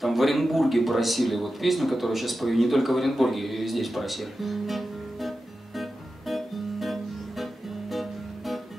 Там в Оренбурге просили вот песню, которую сейчас пою, не только в Оренбурге, ее и здесь просили.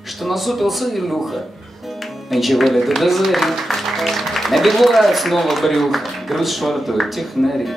Что насупился Илюха, нынче вылеты до зари, Набивают снова брюхо, груз швартуют технари.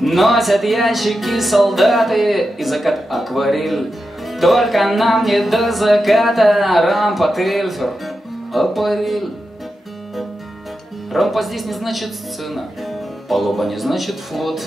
Носят ящики солдаты и закат акварель. Только нам не до заката рампа тельфер, апарель. Рампа здесь не значит сцена, палуба не значит флот.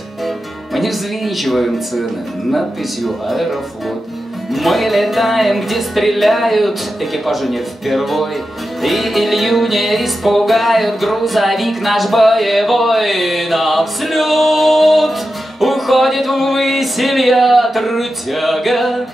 Мы не взвинчиваем цены надписью «Аэрофлот». Мы летаем, где стреляют, экипажи не впервой. И Илью не испугают, грузовик наш боевой. На взлет уходит ввысь Илья Трутяга.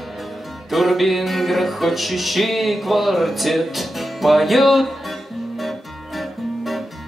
Турбин грохочущий квартет поет.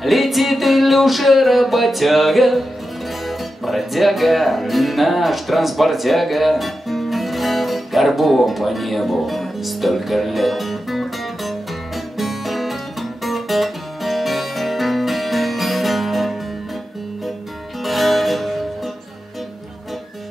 Летит Илюша работяга, бродяга, наш транспортяга, Горбом по небу столько лет.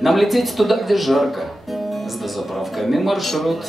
Нам лететь туда, где жарко, с дозаправками маршрут.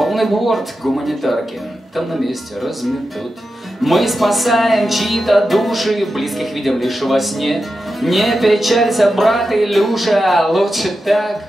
Полный борт гуманитарки, там на месте разметут. Мы спасаем чьи-то души, близких видим лишь во сне. Не печалься, брат Илюша, лучше так,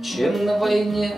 чем на войне.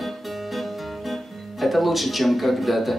Это лучше, чем когда-то,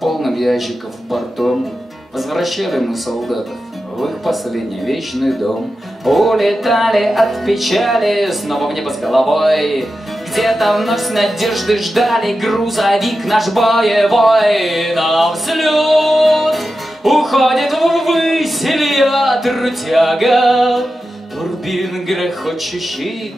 полным ящиков бортом. Возвращали мы солдатов в их последний вечный дом. Улетали от печали снова в небо с головой. Где-то вновь с надежды ждали грузовик наш боевой. На взлет уходит ввысь Илья Трутяга. Турбин грохочущий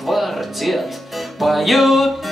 квартет поют.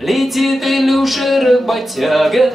Летит Илюша работяга,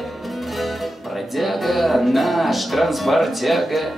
бродяга наш транспортяга,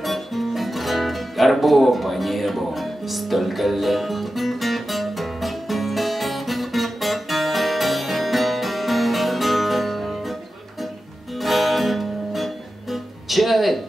Горбом по небу столько лет.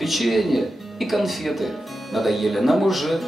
Печенье и конфеты надоели нам уже.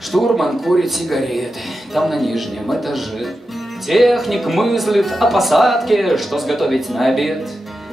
Штурман курит сигареты, там на нижнем этаже. Техник мыслит о посадке, что сготовить на обед.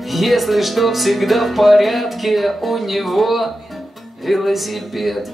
Если что, всегда в порядке, у него велосипед.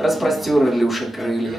Распростер Илюша крылья,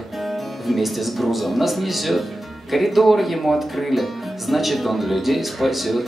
вместе с грузом нас несет. Коридор ему открыли, значит он людей спасет.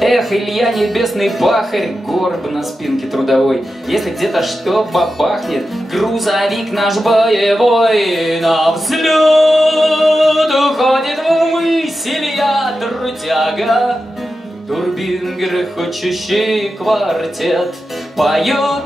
Эх, Илья, небесный пахарь, горб на спинке трудовой. Если где-то что бабахнет, грузовик наш боевой на взлет уходит ввысь Илья трудяга. Турбин грохочущий квартет поет.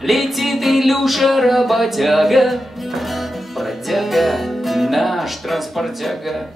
Летит Илюша работяга, бродяга, наш транспортяга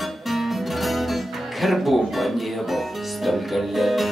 горбом по небу столько лет.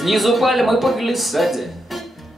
Снизу пальмы по глиссаде,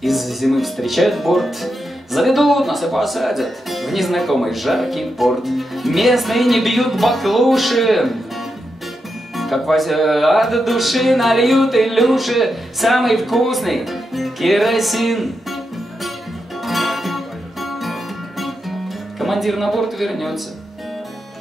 из зимы встречают борт, Заведут нас и посадят в незнакомый жаркий порт. Местные не бьют баклуши, как от души нальют Илюши самый вкусный керосин. Командир на борт вернется,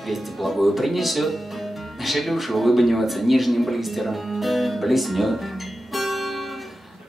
весть благую принесет. Наш Илюша улыбнется нижним блистером, блеснет.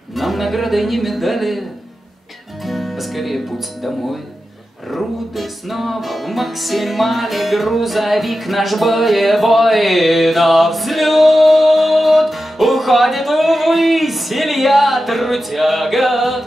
Нам наградой не медали, поскорее путь домой. Руды снова в максимале, грузовик наш боевой на взлет уходит ввысь Илья Трутяга.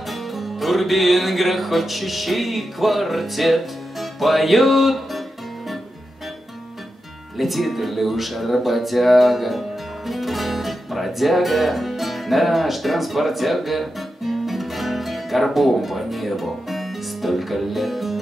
Турбин грохочущий квартет поют. Летит Илюша работяга, бродяга, наш транспортяга, горбом по небу столько лет.